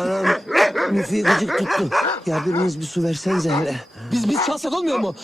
Anam Müfi'yi gıcık tuttu. Ya biriniz bir su versenize hele. Biz biz çalsak olmuyor mu?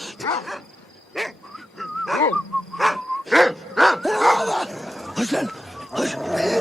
Hoş lan. Hoş.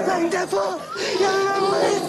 Lan defol. Yanılmayız.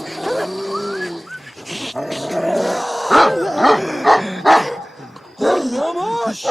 Yavaş.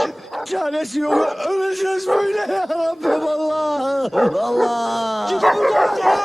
Çaresi yok. Öleceğiz böyle ya Rabbim Allah. Allah. Git buradan ya.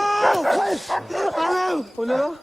Anam. O ne lan?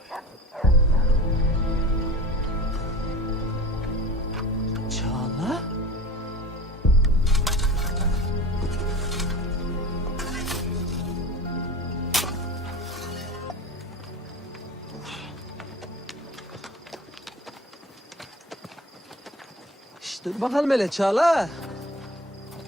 Dur bakalım hele Çağla.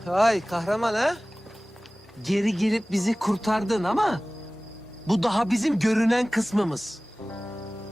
Vay kahraman ha. Geri gelip bizi kurtardın ama bu daha bizim görünen kısmımız.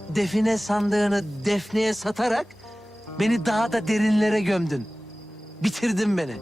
Define sandığını defneye satarak beni daha da derinlere gömdün. Bitirdin beni.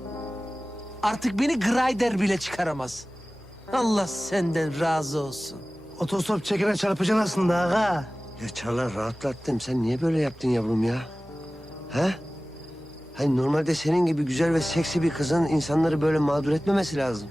Artık beni Grider bile çıkaramaz. Allah senden razı olsun. Otostop çekene çarpacaksın aslında aga. Ya Çağla rahatlattım. Sen niye böyle yaptın yavrum ya? He? Hani normalde senin gibi güzel ve seksi bir kızın insanları böyle mağdur etmemesi lazım.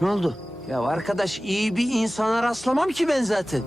Ne oldu? Ya arkadaş iyi bir insana rastlamam ki ben zaten.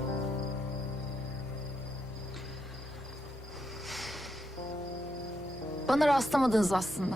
Bana rastlamadınız aslında.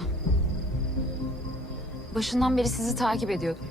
Başından beri sizi takip ediyordum.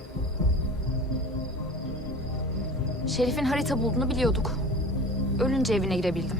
Şerif'in harita bulduğunu biliyorduk. Ölünce evine girebildim.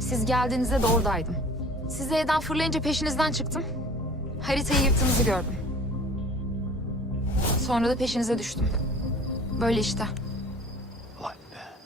Siz geldiğinizde de oradaydım. Sizi evden fırlayınca peşinizden çıktım. Haritayı yırttığınızı gördüm. Sonra da peşinize düştüm. Böyle işte.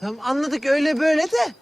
Tamam anladık öyle böyle de.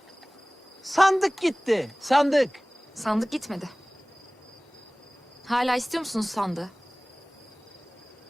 Sandık gitti. Sandık. Sandık gitmedi. Hala istiyor musunuz sandığı?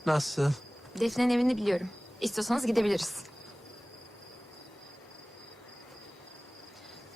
Nasıl? Defne'nin evini biliyorum. İstiyorsanız gidebiliriz.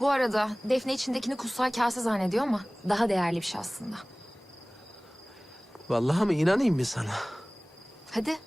Bu arada Defne içindekini kutsal kase zannediyor ama daha değerli bir şey aslında. Vallahi mı inanayım mı sana? Hadi,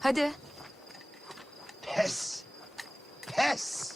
hadi. Pes. Pes.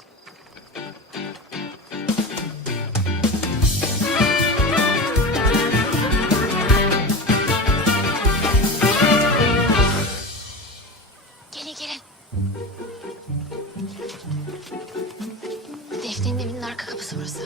Defne'nin evinin arka kapısı burası.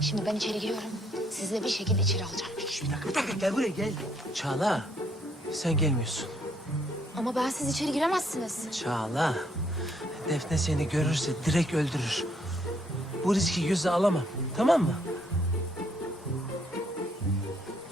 Şimdi ben içeri giriyorum. Sizi de bir şekilde içeri alacağım. Bir dakika, bir dakika gel buraya gel. Çağla, sen gelmiyorsun. Ama ben siz içeri giremezsiniz. Çağla, Defne seni görürse direkt öldürür. Bu riski göze alamam, tamam mı?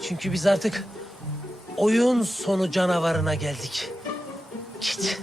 Çünkü biz artık oyun sonu canavarına geldik. Git.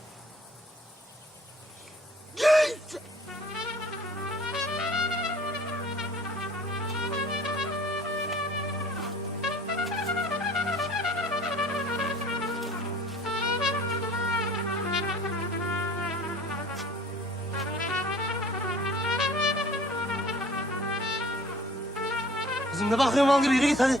Kızım ne bakıyorsun mal gibi yürü git hadi.